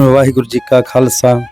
ਵਾਹਿਗੁਰੂ ਜੀ ਕਾ ਖਾਲਸਾ,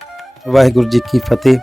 ਵਾਹਿਗੁਰੂ ਜੀ ਕੀ ਫਤਿਹ।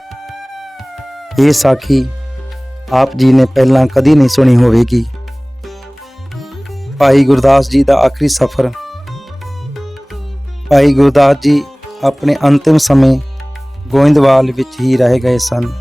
ਇਹ ਸਾਖੀ ਆਪ ਜੀ ਨੇ ਪਹਿਲਾਂ ਕਦੀ ਨਹੀਂ ਸੁਣੀ ਹੋਵੇਗੀ। ਭਾਈ ਗੁਰਦਾਸ ਜੀ ਦਾ ਆਖਰੀ ਸਫ਼ਰ। ਭਾਈ ਗੁਰਦਾਸ ਜੀ ਆਪਣੇ ਅੰਤਿਮ ਸਮੇਂ ਗੋਇੰਦਵਾਲ ਵਿੱਚ ਹੀ ਰਹਿ ਗਏ ਸਨ।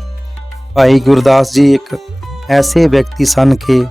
ਭਾਈ ਗੁਰਦਾਸ ਜੀ ਇੱਕ ਐਸੇ ਵਿਅਕਤੀ ਸਨ ਕਿ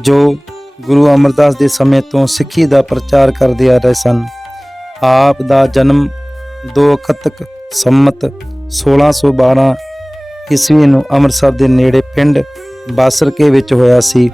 ਜੋ ਗੁਰੂ ਅਮਰਦਾਸ ਦੇ ਸਮੇਂ ਤੋਂ ਸਿੱਖੀ ਦਾ ਪ੍ਰਚਾਰ ਕਰਦੇ ਆ ਰਹੇ ਸਨ। ਆਪ ਦਾ ਜਨਮ 2 ਕੱਤਕ ਸੰਮਤ 1612 ਈਸਵੀ ਨੂੰ ਅੰਮ੍ਰਿਤਸਰ ਦੇ ਨੇੜੇ ਪਿੰਡ ਬਾਸਰਕੇ ਵਿੱਚ ਹੋਇਆ ਸੀ।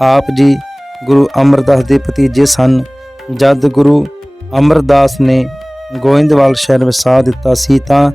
ਆਪ ਜੀ ਗੁਰੂ ਅਮਰਦਾਸ ਦੇ ਭਤੀਜੇ ਸਨ। ਜਦ ਗੁਰੂ ਅਮਰਦਾਸ ਨੇ ਗੋਇੰਦਵਾਲ ਸ਼ਹਿਰ ਵਸਾ ਦਿੱਤਾ ਸੀ ਤਾਂ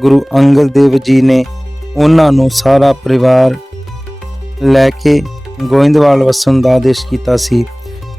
ਗੁਰੂ ਅੰਗਦ ਦੇਵ ਜੀ ਨੇ ਉਹਨਾਂ ਨੂੰ ਸਾਰਾ ਪਰਿਵਾਰ ਲੈ ਕੇ ਗੋਇੰਦਵਾਲ ਵਸਣ ਦਾ ਆਦੇਸ਼ ਕੀਤਾ ਸੀ।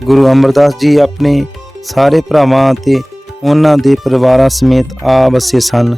ਗੁਰੂ ਅਮਰਦਾਸ ਜੀ ਆਪਣੇ ਸਾਰੇ ਭਰਾਵਾਂ ਅਤੇ ਉਹਨਾਂ ਦੇ ਪਰਿਵਾਰਾਂ ਸਮੇਤ ਆ ਵਸੇ ਸਨ।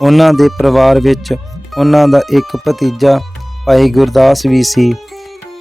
ਉਹਨਾਂ ਦੇ ਪਰਿਵਾਰ ਵਿੱਚ ਉਹਨਾਂ ਦਾ ਇੱਕ ਭਤੀਜਾ, ਭਾਈ ਗੁਰਦਾਸ ਵੀ ਸੀ।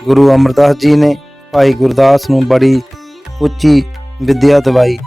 ਗੁਰੂ ਅਮਰਦਾਸ ਜੀ ਨੇ ਭਾਈ ਗੁਰਦਾਸ ਨੂੰ ਬੜੀ ਉੱਚੀ ਵਿੱਦਿਆ ਦਿਵਾਈ।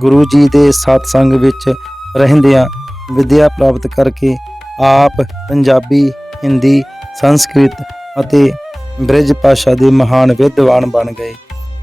ਗੁਰੂ ਜੀ ਦੇ ਸਤਸੰਗ ਵਿੱਚ ਰਹਿੰਦਿਆਂ ਵਿੱਦਿਆ ਪ੍ਰਾਪਤ ਕਰਕੇ ਆਪ ਪੰਜਾਬੀ, ਹਿੰਦੀ, ਸੰਸਕ੍ਰਿਤ ਅਤੇ ਬ੍ਰਿਜ ਭਾਸ਼ਾ ਦੇ ਮਹਾਨ ਵਿਦਵਾਨ ਬਣ ਗਏ।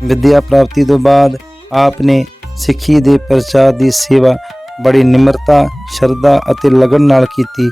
ਵਿੱਦਿਆ ਪ੍ਰਾਪਤੀ ਤੋਂ ਬਾਅਦ ਆਪ ਨੇ ਸਿੱਖੀ ਦੇ ਪ੍ਰਚਾਰ ਦੀ ਸੇਵਾ ਬੜੀ ਨਿਮਰਤਾ, ਸ਼ਰਧਾ ਅਤੇ ਲਗਨ ਨਾਲ ਕੀਤੀ।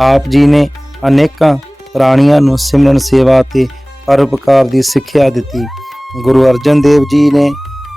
ਆਪ ਜੀ ਨੇ ਅਨੇਕਾਂ ਪ੍ਰਾਣੀਆਂ ਨੂੰ ਸਿਮਰਨ ਸੇਵਾ ਅਤੇ ਪਰਉਪਕਾਰ ਦੀ ਸਿੱਖਿਆ ਦਿੱਤੀ। ਗੁਰੂ ਅਰਜਨ ਦੇਵ ਜੀ ਨੇ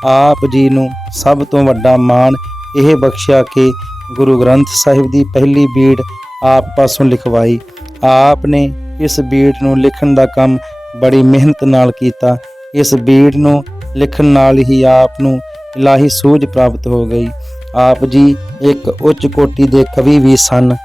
ਆਪ ਜੀ ਨੂੰ ਸਭ ਤੋਂ ਵੱਡਾ ਮਾਣ ਇਹ ਬਖਸ਼ਿਆ ਕਿ ਗੁਰੂ ਗ੍ਰੰਥ ਸਾਹਿਬ ਦੀ ਪਹਿਲੀ ਬੀੜ ਆਪ ਪਾਸੋਂ ਲਿਖਵਾਈ। ਆਪ ਨੇ ਇਸ ਬੀੜ ਨੂੰ ਲਿਖਣ ਦਾ ਕੰਮ ਬੜੀ ਮਿਹਨਤ ਨਾਲ ਕੀਤਾ। ਇਸ ਬੀੜ ਨੂੰ ਲਿਖਣ ਨਾਲ ਹੀ ਆਪ ਨੂੰ ਇਲਾਹੀ ਸੂਝ ਪ੍ਰਾਪਤ ਹੋ ਗਈ। ਆਪ ਜੀ ਇੱਕ ਉੱਚ ਕੋਟੀ ਦੇ ਕਵੀ ਵੀ ਸਨ।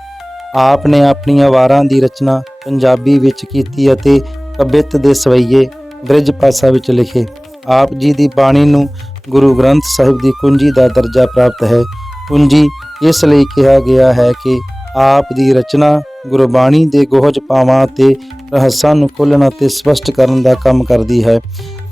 ਆਪ ਨੇ ਆਪਣੀਆਂ ਵਾਰਾਂ ਦੀ ਰਚਨਾ ਪੰਜਾਬੀ ਵਿੱਚ ਕੀਤੀ ਅਤੇ ਕਵਿੱਤ ਦੇ ਸਵਈਏ ਬ੍ਰਿਜ ਭਾਸ਼ਾ ਵਿੱਚ ਲਿਖੇ। ਆਪ ਜੀ ਦੀ ਬਾਣੀ ਨੂੰ ਗੁਰੂ ਗ੍ਰੰਥ ਸਾਹਿਬ ਦੀ ਕੁੰਜੀ ਦਾ ਦਰਜਾ ਪ੍ਰਾਪਤ ਹੈ। ਕੁੰਜੀ ਇਸ ਲਈ ਕਿਹਾ ਗਿਆ ਹੈ ਕਿ ਆਪ ਦੀ ਰਚਨਾ ਗੁਰਬਾਣੀ ਦੇ ਗੋਹਜ ਪਾਵਾਂ ਅਤੇ ਰਹੱਸਾਂ ਨੂੰ ਖੋਲ੍ਹਣ ਅਤੇ ਸਪਸ਼ਟ ਕਰਨ ਦਾ ਕੰਮ ਕਰਦੀ ਹੈ।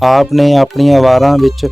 ਆਪ ਨੇ ਆਪਣੀਆਂ ਵਾਰਾਂ ਵਿੱਚ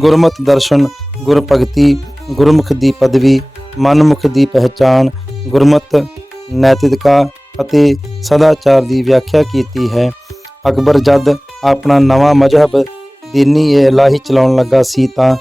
ਗੁਰਮਤ ਦਰਸ਼ਨ, ਗੁਰਭਗਤੀ, ਗੁਰਮੁਖ ਦੀ ਪਦਵੀ, ਮਨਮੁਖ ਦੀ ਪਹਿਚਾਨ ਗੁਰਮਤ, ਨੈਤਿਕਤਾ ਅਤੇ ਸਦਾਚਾਰ ਦੀ ਵਿਆਖਿਆ ਕੀਤੀ ਹੈ। ਅਕਬਰ ਜਦ ਆਪਣਾ ਨਵਾਂ ਮਜ਼ਹਬ ਦੀਨੀ ਇਲਾਹੀ ਚਲਾਉਣ ਲੱਗਾ ਸੀ ਤਾਂ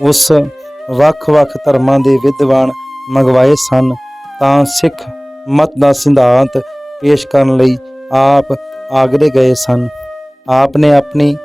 ਉਸ ਵੱਖ-ਵੱਖ ਧਰਮਾਂ ਦੇ ਵਿਦਵਾਨ ਮੰਗਵਾਏ ਸਨ। ਤਾਂ ਸਿੱਖ ਮਤ ਦਾ ਸਿਧਾਂਤ ਪੇਸ਼ ਕਰਨ ਲਈ ਆਪ ਆਗਰੇ ਗਏ ਸਨ। ਆਪ ਨੇ ਆਪਣੀ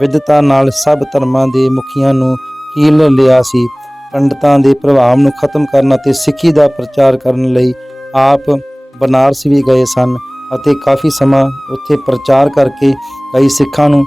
ਵਿਦਤਾ ਨਾਲ ਸਭ ਧਰਮਾਂ ਦੇ ਮੁਖੀਆਂ ਨੂੰ ਕੀਲ ਲਿਆ ਸੀ। ਪੰਡਤਾਂ ਦੇ ਪ੍ਰਭਾਵ ਨੂੰ ਖਤਮ ਕਰਨ ਅਤੇ ਸਿੱਖੀ ਦਾ ਪ੍ਰਚਾਰ ਕਰਨ ਲਈ ਆਪ ਬਨਾਰਸ ਵੀ ਗਏ ਸਨ ਅਤੇ ਕਾਫੀ ਸਮਾਂ ਉੱਥੇ ਪ੍ਰਚਾਰ ਕਰਕੇ ਕਈ ਸਿੱਖਾਂ ਨੂੰ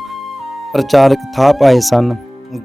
ਪ੍ਰਚਾਰਕ ਥਾਪ ਪਾਏ ਸਨ।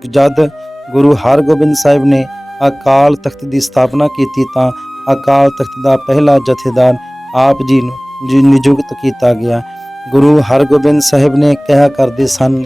ਜਦ ਗੁਰੂ ਹਰਗੋਬਿੰਦ ਸਾਹਿਬ ਨੇ ਅਕਾਲ ਤਖਤ ਦੀ ਸਥਾਪਨਾ ਕੀਤੀ ਤਾਂ ਅਕਾਲ ਤਖਤ ਦਾ ਪਹਿਲਾ ਜਥੇਦਾਰ ਆਪ ਜੀ ਨੂੰ ਨਿਯੁਕਤ ਕੀਤਾ ਗਿਆ। ਗੁਰੂ ਹਰਗੋਬਿੰਦ ਸਾਹਿਬ ਨੇ ਕਿਹਾ ਕਰਦੇ ਸਨ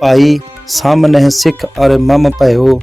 ਭਾਈ ਸਾਹਮਣੇ ਸਿੱਖ ਅਰ ਮਮ ਭਇਓ।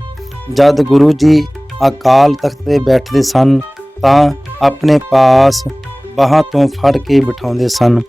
ਜਦ ਗੁਰੂ ਜੀ ਅਕਾਲ ਤਖਤ ਤੇ ਬੈਠਦੇ ਸਨ, ਤਾਂ ਆਪਣੇ ਪਾਸ ਬਾਹਾਂ ਤੋਂ ਫੜ ਕੇ ਬਿਠਾਉਂਦੇ ਸਨ।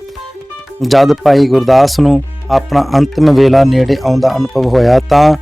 ਜਦ ਭਾਈ ਗੁਰਦਾਸ ਨੂੰ ਆਪਣਾ ਅੰਤਮ ਵੇਲਾ ਨੇੜੇ ਆਉਂਦਾ ਅਨੁਭਵ ਹੋਇਆ, ਤਾਂ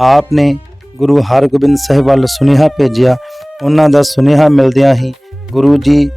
ਆਪ ਨੇ ਗੁਰੂ ਹਰਗੋਬਿੰਦ ਸਾਹਿਬ ਵੱਲ ਸੁਨੇਹਾ ਭੇਜਿਆ। ਉਹਨਾਂ ਦਾ ਸੁਨੇਹਾ ਮਿਲਦਿਆਂ ਹੀ ਗੁਰੂ ਜੀ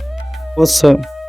ਉਸ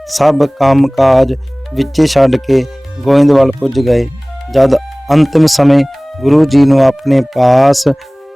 ਸਭ ਕੰਮ ਕਾਜ ਵਿੱਚੇ ਛੱਡ ਕੇ ਗੋਇੰਦਵਾਲ ਪੁੱਜ ਗਏ। ਜਦ ਅੰਤਿਮ ਸਮੇਂ ਗੁਰੂ ਜੀ ਨੂੰ ਆਪਣੇ ਪਾਸ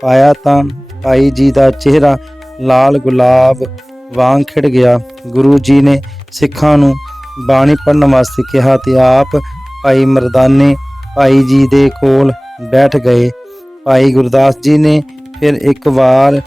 ਪਾਇਆ ਤਾਂ ਭਾਈ ਜੀ ਦਾ ਚਿਹਰਾ ਲਾਲ ਗੁਲਾਬ ਵਾਂਗ ਖਿੜ ਗਿਆ। ਗੁਰੂ ਜੀ ਨੇ ਸਿੱਖਾਂ ਨੂੰ ਬਾਣੀ ਪੜ੍ਹਨ ਵਾਸਤੇ ਕਿਹਾ ਤੇ ਆਪ ਭਾਈ ਮਰਦਾਨੇ ਭਾਈ ਜੀ ਦੇ ਕੋਲ ਬੈਠ ਗਏ। ਭਾਈ ਗੁਰਦਾਸ ਜੀ ਨੇ ਫਿਰ ਇੱਕ ਵਾਰ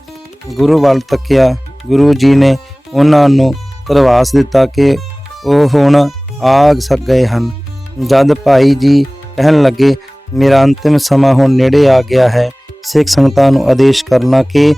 ਗੁਰੂ ਵੱਲ ਤੱਕਿਆ। ਗੁਰੂ ਜੀ ਨੇ ਉਹਨਾਂ ਨੂੰ ਪ੍ਰਵਾਸ ਦਿੱਤਾ ਕਿ ਉਹ ਹੁਣ ਆ ਸਕ ਗਏ ਹਨ। ਜਦ ਭਾਈ ਜੀ ਕਹਿਣ ਲੱਗੇ ਮੇਰਾ ਅੰਤਿਮ ਸਮਾਂ ਹੁਣ ਨੇੜੇ ਆ ਗਿਆ ਹੈ। ਸਿੱਖ ਸੰਗਤਾਂ ਨੂੰ ਆਦੇਸ਼ ਕਰਨਾ ਕਿ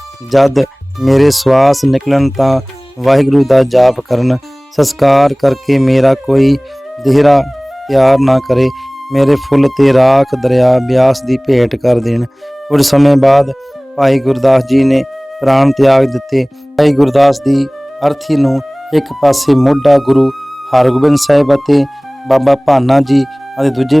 ਜਦ ਮੇਰੇ ਸਵਾਸ ਨਿਕਲਣ ਤਾਂ ਵਾਹਿਗੁਰੂ ਦਾ ਜਾਪ ਕਰਨ। ਸੰਸਕਾਰ ਕਰਕੇ ਮੇਰਾ ਕੋਈ ਦੇਹਰਾ ਤਿਆਰ ਨਾ ਕਰੇ। ਮੇਰੇ ਫੁੱਲ ਤੇ ਰਾਖ ਦਰਿਆ ਬਿਆਸ ਦੀ ਭੇਟ ਕਰ ਦੇਣ। ਕੁਝ ਸਮੇਂ ਬਾਅਦ ਭਾਈ ਗੁਰਦਾਸ ਜੀ ਨੇ ਪ੍ਰਾਣ ਤਿਆਗ ਦਿੱਤੇ। ਭਾਈ ਗੁਰਦਾਸ ਦੀ ਅਰਥੀ ਨੂੰ ਇੱਕ ਪਾਸੇ ਮੋਢਾ ਗੁਰੂ ਹਰਗੋਬਿੰਦ ਸਾਹਿਬ ਅਤੇ ਬਾਬਾ ਭਾਨਾ ਜੀ ਅਤੇ ਦੂਜੇ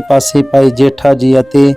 ਪਾਸੇ ਭਾਈ ਜੇਠਾ ਜੀ ਅਤੇ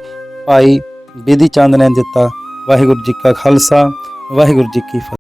ਭਾਈ ਬੇਦੀ ਚੰਦ ਨੇ ਦਿੱਤਾ ਵਾਹਿਗੁਰੂ ਜੀ ਕਾ ਖਾਲਸਾ, ਵਾਹਿਗੁਰੂ ਜੀ ਕੀ ਫਤਿਹ।